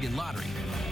Michigan Lottery.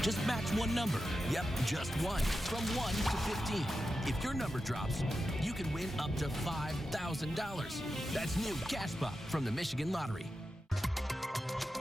Just match one number. Yep, just one. From 1 to 15. If your number drops, you can win up to $5,000. That's new Cash Pop from the Michigan Lottery.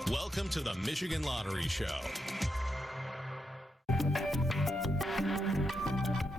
Welcome to the Michigan Lottery Show.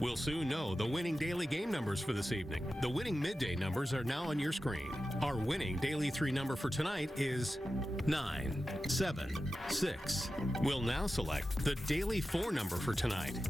We'll soon know the winning daily game numbers for this evening. The winning midday numbers are now on your screen. Our winning daily three number for tonight is 9, 7, 6. We'll now select the daily four number for tonight.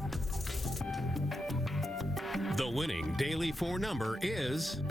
The winning daily four number is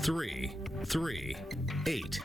3, 3, 8,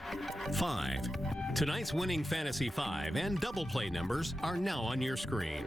5. Tonight's winning Fantasy 5 and double play numbers are now on your screen.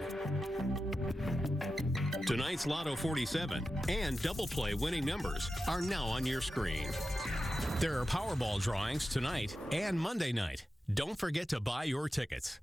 Tonight's Lotto 47 and double play winning numbers are now on your screen. There are Powerball drawings tonight and Monday night. Don't forget to buy your tickets.